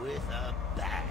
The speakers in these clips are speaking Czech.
with a bang.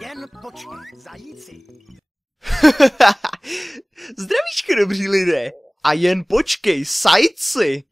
Jen počkej, zajíci. Zdravíčko, dobří lidé. A jen počkej, sajci!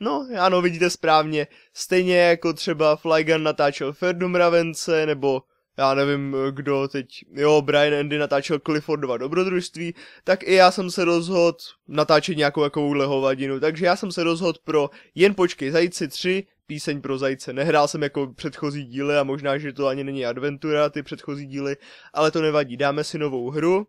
No, ano, vidíte správně. Stejně jako třeba Flygun natáčel Ferdu Mravence, nebo já nevím, kdo teď, jo, Brian Andy natáčel Cliffordova dobrodružství, tak i já jsem se rozhodl natáčet nějakou takovouhle hovadinu, takže já jsem se rozhodl pro Jen počkej, Zajci 3, píseň pro zajce. Nehrál jsem jako předchozí díly a možná, že to ani není adventura, ty předchozí díly, ale to nevadí, dáme si novou hru.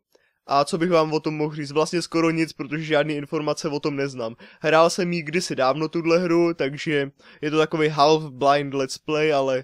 A co bych vám o tom mohl říct? Vlastně skoro nic, protože žádné informace o tom neznám. Hrál jsem jí kdysi dávno tuhle hru, takže je to takový half blind let's play, ale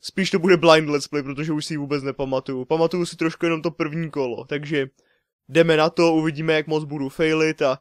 spíš to bude blind let's play, protože už si ji vůbec nepamatuju. Pamatuju si trošku jenom to první kolo, takže jdeme na to, uvidíme, jak moc budu failit a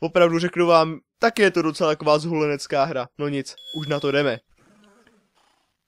opravdu řeknu vám, tak je to docela taková zhulenecká hra. No nic, už na to jdeme.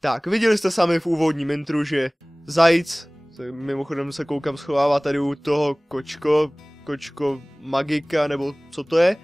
Tak, viděli jste sami v úvodním intru, že Zajíc, mimochodem se koukám schovává tady u toho kočko, kočko magika, nebo co to je,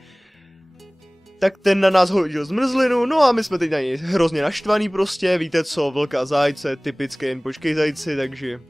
tak ten na nás hodil zmrzlinu, no a my jsme teď na něj hrozně naštvaný prostě, víte co, vlka zajce, typické jen počkej zajci, takže...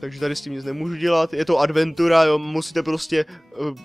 Takže tady s tím nic nemůžu dělat, je to adventura, jo, musíte prostě uh,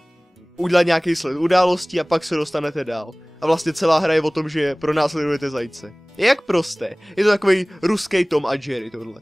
udělat nějaký sled událostí a pak se dostanete dál. A vlastně celá hra je o tom, že pronásledujete zajce. Je jak prosté, je to takový ruský Tom a Jerry tohle.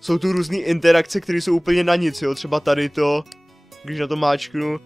Jsou tu různé interakce, které jsou úplně na nic, jo, třeba tady to, když na to máčknu,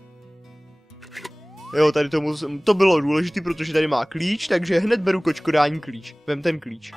Jo, tady tomu, to bylo důležité, protože tady má klíč, takže hned beru kočkodání klíč. Vem ten klíč.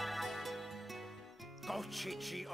Kočičí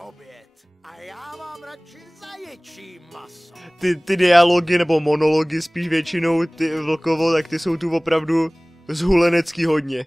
zaječí maso. Ty, ty dialogy nebo monology spíš většinou, ty vlkovo, tak ty jsou tu opravdu zhulenecký hodně.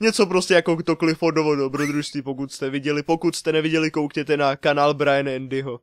Něco prostě jako to Cliffordovo dobrodružství, pokud jste viděli. Pokud jste neviděli, koukněte na kanál Brian Andyho.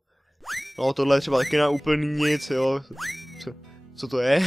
No, tohle je třeba taky na úplný nic, jo. Co, co to je?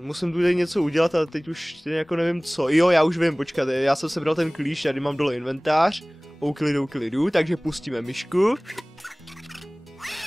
Musím tu něco udělat, ale teď už jako nevím co. Jo, já už vím, počkat, já jsem sebral ten klíč, tady mám dole inventář. Ouklidu, klidu, takže pustíme myšku.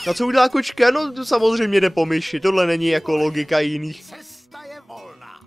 Na co udělá kočka? No to samozřejmě jde po myši, tohle není jako logika jiných. Cesta je volná.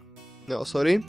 No, sorry.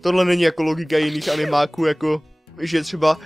Tohle není jako logika jiných animáků, jako že třeba uh,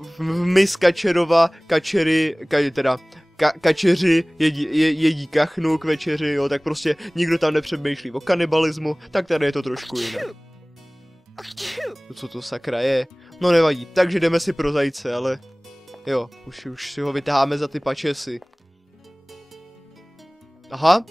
v, v mis Kačerova, Kačery, ka, teda ka, kačeři jedí, je, jedí kachnu k večeři, jo, tak prostě nikdo tam nepřemýšlí o kanibalismu, tak tady je to trošku jiné. Co to sakra je? No nevadí, takže jdeme si pro zajce, ale jo, už, už si ho vytáháme za ty pačesy. Aha,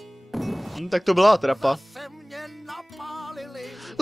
hm, tak to byla trapa.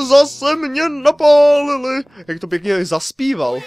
Zase mě napálili. Jak to pěkně zaspíval.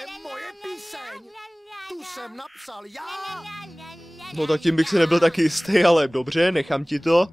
No tak tím bych si nebyl taky jistý, ale dobře, nechám ti to.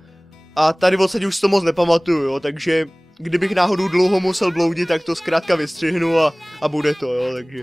A tady odsaď už to moc nepamatuju, jo, takže kdybych náhodou dlouho musel bloudit, tak to zkrátka vystřihnu a, a bude to, jo, takže...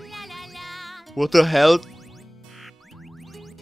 What the hell?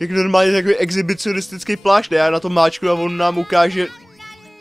Jak normálně takový exhibicionistický plášť, ne? já na to máčku a on nám ukáže...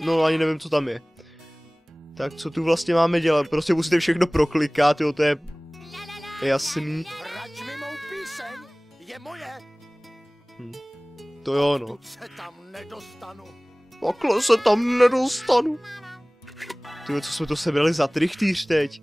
No ani nevím, co tam je. Tak co tu vlastně máme dělat? Prostě musíte všechno proklikat, jo, to je jasný. Moje. To jo, no. Tud se tam nedostanu. Takhle se tam nedostanu. Ty, co jsme to sebrali za trichtýř teď?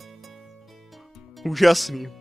Úžasný.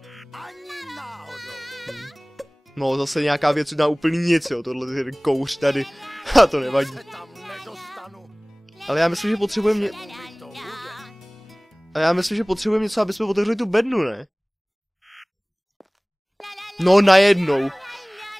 No, zase nějaká věc na úplný nic, jo, tohle je kouř tady. A to nevadí. Ale já myslím, že potřebujeme ně... A já myslím, že potřebujeme něco, aby jsme otevřeli tu bednu, ne? No, najednou.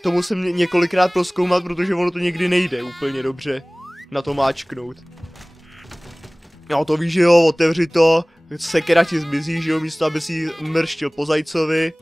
To musím ně- několikrát proskoumat, protože ono to někdy nejde úplně dobře. Na to máčknout. Jo, to víš, že jo, otevři to. Sekera ti zmizí, že jo, místo aby si mrštil po zajcovi.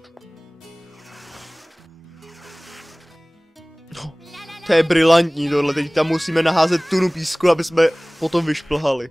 To je brilantní tohle, teď tam musíme naházet tunu písku, aby jsme potom vyšplhali.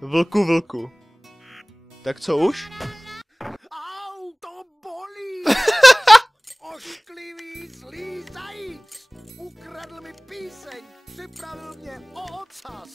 Vlku, vlku. Tak co už? Au, to bolí! Ošklivý zlý zajíc! Ukradl mi píseň, připravil mě o ocas!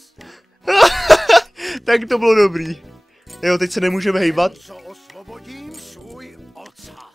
Tak to bylo dobrý. Jo, teď se nemůžeme hejbat.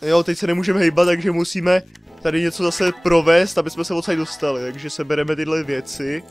Jo, teď se nemůžeme hejbat, takže musíme tady něco zase provést, aby jsme se odsaď dostali. Takže sebereme tyhle věci.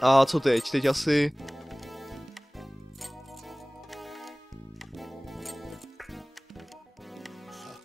A co teď? Teď asi...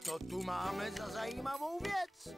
Co to tu máme za zajímavou věc?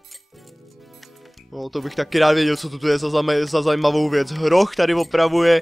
No, to bych taky rád věděl, co to tu je za, za zajímavou věc. Hroch tady opravuje,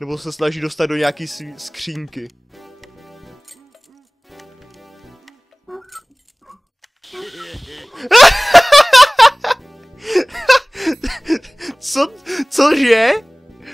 nebo se snaží dostat do nějaký skřínky. Co, cože?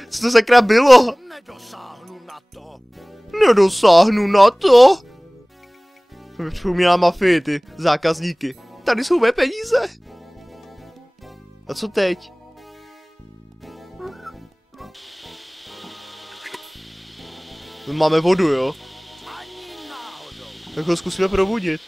Co to sakra bylo? Nedosáhnu na to. Nedosáhnu na to. Připomíná mafii, ty zákazníky. Tady jsou mé peníze. A co teď? Máme vodu, jo? Tak ho zkusíme probudit.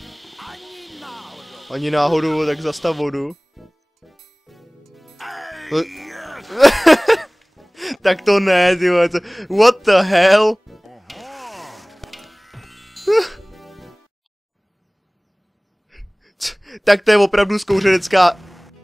Ani náhodou. Tak zastav vodu. Tak to ne, ty vole. What the hell? Tak to je opravdu zkouřenecká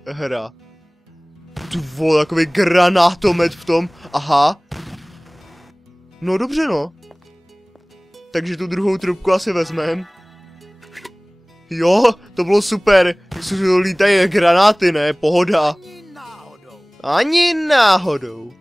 hra. Tu vole, takový granátomet v tom. Aha. No dobře no. Takže tu druhou trubku asi vezmem. Jo, to bylo super. Lítají granáty, ne? Pohoda. ani náhodou.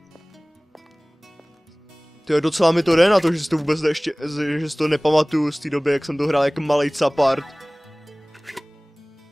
To je docela mi to jde na to, že si to vůbec ještě, že si to nepamatuju z té doby, jak jsem to hrál jako malý capart.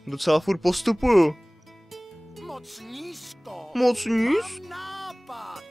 Docela furt postupuju. Moc nízko. Moc níz? Mám nápad.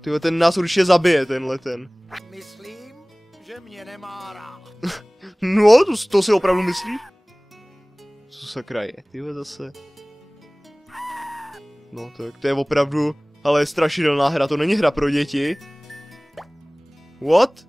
Tyjo, ten nás určitě zabije, tenhle ten. Myslím, že mě nemá rád. No, to, to si opravdu myslíš? Co sakra je, tyjo, zase. No, tak to je opravdu, ale strašidelná hra, to není hra pro děti. What?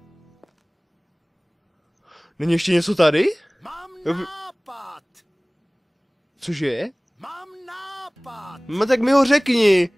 Není ještě něco tady? Mám nápad. Cože je? Mám nápad. No tak mi ho řekni.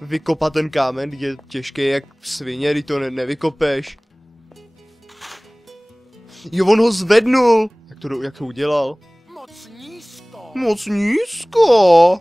Vykopat ten kámen je těžký jak svině, když to ne- nevykopeš. Jo, on ho zvednul. Jak to, jak to udělal? Moc nízko. Moc nízko.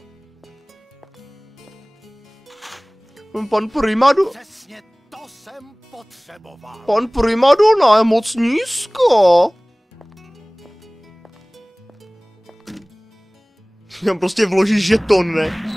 Pan Primado... Přesně to jsem potřeboval. Pan Primadona je moc nízko. Tam prostě vložíš žeton, ne?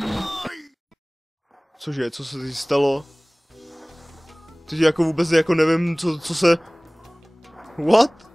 Cože, co se teď stalo? Teď jako vůbec jako nevím, co, co se... What?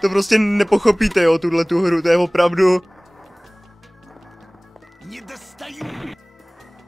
To prostě nepochopíte, jo, tuhle tu hru, to je opravdu...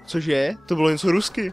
Cože? To bylo něco rusky.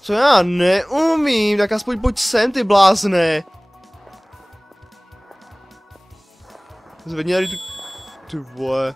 Co já neumím, tak aspoň pojď sem, ty blázne. Zvedni tady tu... Ty vole.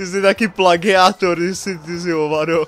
Ty jsi taky plagiátor, ty jsi, ty jsi hovado.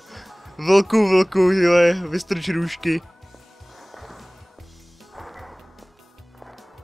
Vlku, vlku, jo, vystrč růžky.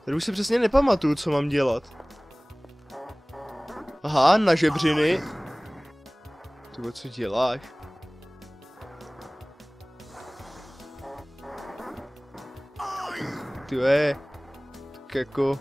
Tady už si přesně nepamatuju, co mám dělat. Aha, na žebřiny. Ty co děláš? Ty tak jako...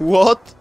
What?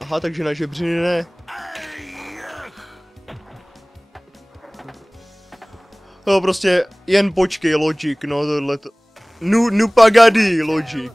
Aha, takže na žebřiny ne. No prostě jen počkej, Logic, no tohle to... Nu, nu pagadi, Logic.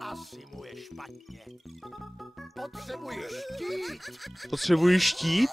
Asi mu je špatně. Potřebuji štít. Potřebuji štít?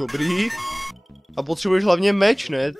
Dobrý. A potřebuješ hlavně meč, ne?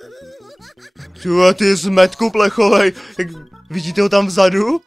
Tyhle, ty zmetku plechovej. Jak vidíte ho tam vzadu?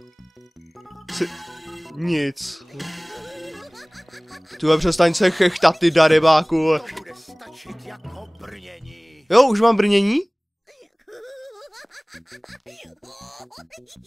Si... Nic. Tyhle, přestaň se chechtat, ty darebáku. Jo, už mám brnění?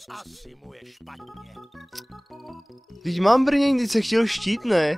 Asi mu je špatně. Teď mám brnění, teď se chtěl štít, ne?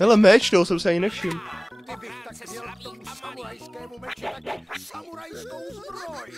Hele, meč, toho jsem se ani nevšiml. Kdybych tak měl k tomu samurajskému meči taky samurajskou zbroj.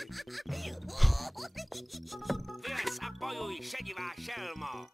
Vylez a bojuj, šedivá šelmo!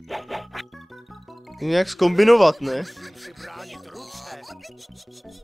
Jak skombinovat, ne?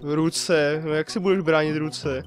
Ruce, no jak si budeš bránit ruce?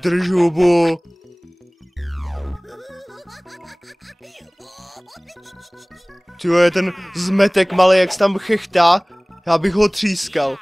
Drž hubu. Tyjo, ten zmetek malý, jak se tam chechtá, já bych ho třískal.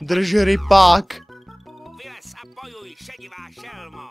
Drž rypák. Vylez a bojuj, šedivá šelmo!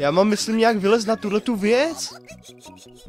Já mám, myslím, nějak vylez na tuhle tu věc.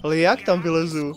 Ale jak tam vylezu?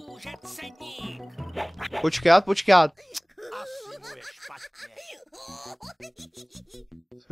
Počkat, počkat.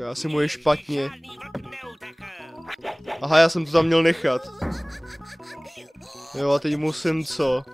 Já si mu je špatně. Aha, já jsem to tam měl nechat. Jo, a teď musím co?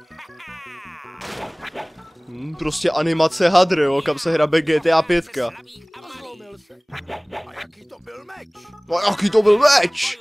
Hm, prostě animace hadry, jo, kam se hrabe GTA 5. Slabých a. A jaký to byl meč? No jaký to byl meč!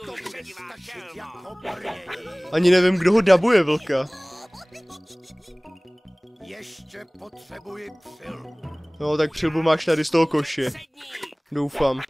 Ani nevím, kdo ho dabuje, vlka. Ještě potřebuji přilbu. No, tak přilbu máš tady z toho koše. Doufám.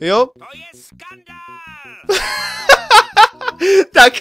Jo, To je skandál! tak,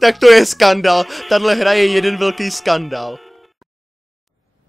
tak to je skandál. Tahle hra je jeden velký skandál.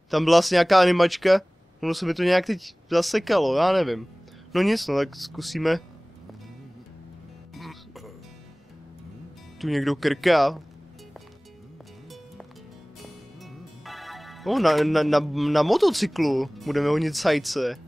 Tam byla asi nějaká animačka, ono se mi to nějak teď zasekalo, já nevím. No nic, no tak zkusíme. Tu někdo krká. O, na, na, na, na motocyklu budeme honit sajce.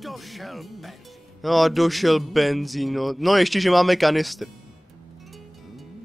Došel benzín. No, došel benzín, no. No, ještě, že máme kanistr.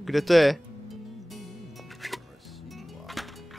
Kde to je?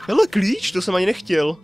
Hele, klíč, to jsem ani nechtěl.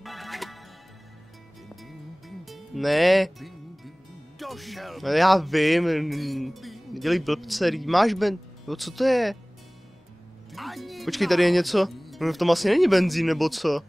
Ne, já vím, nedělej blbce, máš ben... No co to je? Počkej, tady je něco, no v tom asi není benzín, nebo co?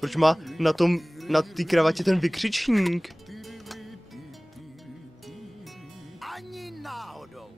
Proč má na tom, na té kravatě ten vykřičník? ani náhodou.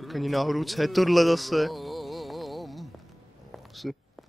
Tak ani náhodou, co je tohle zase?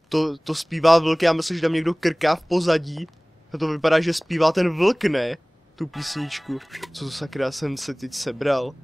To, to zpívá vlk, já myslím, že tam někdo krká v pozadí. A to vypadá, že zpívá ten vlk, ne? Tu písničku. Co to sakra jsem se teď sebral?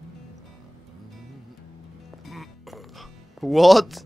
What?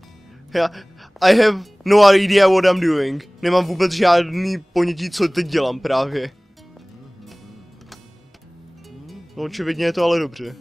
Já, I have no idea what I'm doing. Nemám vůbec žádný ponětí, co teď dělám právě. No očividně je to ale dobře.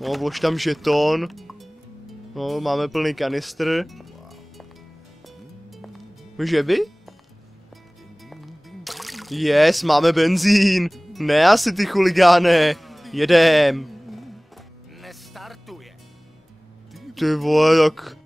No, vlož tam žeton. No, máme plný kanistr. Že by? Yes, máme benzín. Ne asi ty chuligáne. Jedem. Nestartuje. Ty vole, tak...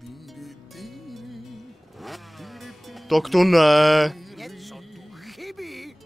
Tak to ne. Něco tu chybí.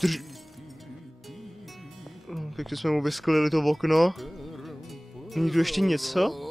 Drž... Pěkně jsme mu vysklili to okno. Není tu ještě něco?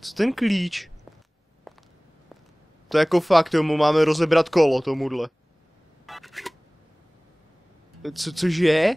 Co ten klíč? To jako fakt, tomu máme rozebrat kolo tomuhle. Co, cože?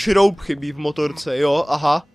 Šroub chybí v motorce, jo, aha.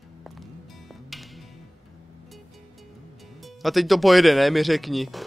A teď to pojede, ne, mi řekni.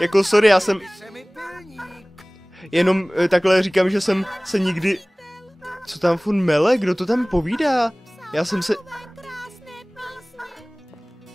Jako sorry, já jsem jenom eh, takhle říkám, že jsem se nikdy... Co tam furt mele? Kdo to tam povídá? Já jsem se...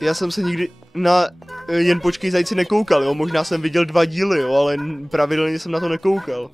Já jsem se nikdy na eh, jen počkej, zajci nekoukal, jo, možná jsem viděl dva díly, jo, ale pravidelně jsem na to nekoukal.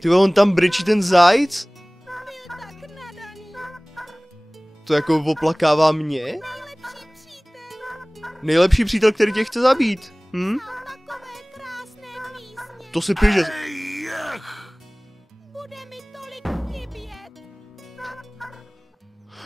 Ty on tam brečí ten zajc? To jako oplakává mě? Nejlepší přítel. Který tě chce zabít. Hm? To si píše.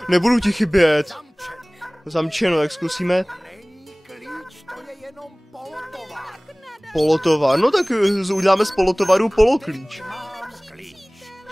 Nebudu ti chybět. Zamčeno. Jak zkusíme. Polotovar. No tak eh, uděláme z polotovaru poloklíč.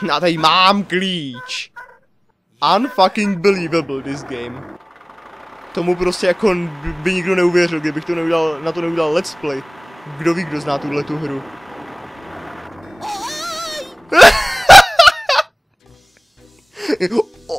Já tady mám klíč. Unfucking believable this game. Tomu prostě jako by nikdo neuvěřil, kdybych to neudělal, na to neudělal let's play. Kdo ví, kdo zná tuhle tu hru.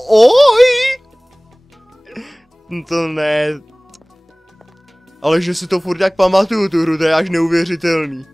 Oj! To ne. Ale že si to furt jak pamatuju tu hru, to je až neuvěřitelný.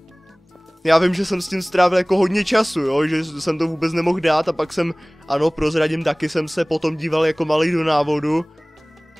Já vím, že jsem s tím strávil jako hodně času, jo, že jsem to vůbec nemohl dát a pak jsem, ano, prozradím, taky jsem se potom díval jako malý do návodu.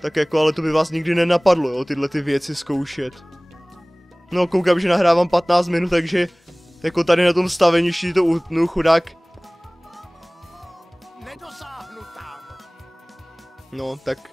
Tak jako, ale to by vás nikdy nenapadlo, jo, tyhle ty věci zkoušet. No, koukám, že nahrávám 15 minut, takže jako tady na tom staveništi to utnu, chudák. No, tak,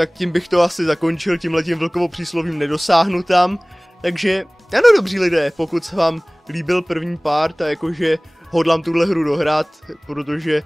tak tím bych to asi zakončil, tímhletím vlkovo příslovím nedosáhnu tam. Takže, ano dobří lidé, pokud se vám líbil první part a jakože hodlám tuhle hru dohrát, protože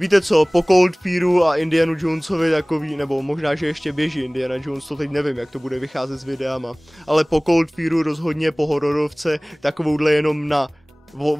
víte co, po Cold Fearu a Indianu Jonesovi takový, nebo možná, že ještě běží Indiana Jones, to teď nevím, jak to bude vycházet s videama, ale po Cold Fearu rozhodně po hororovce takovouhle jenom na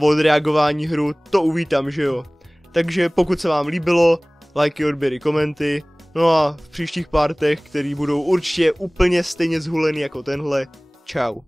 odreagování hru, to uvítám, že jo. Takže pokud se vám líbilo, lajky, odběry, komenty, no a v příštích partech, který budou určitě úplně stejně zhulený jako tenhle, čau.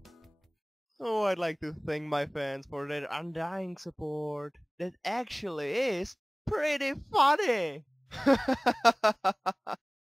Oh, I'd like to thank my fans for their undying support. That actually is pretty funny.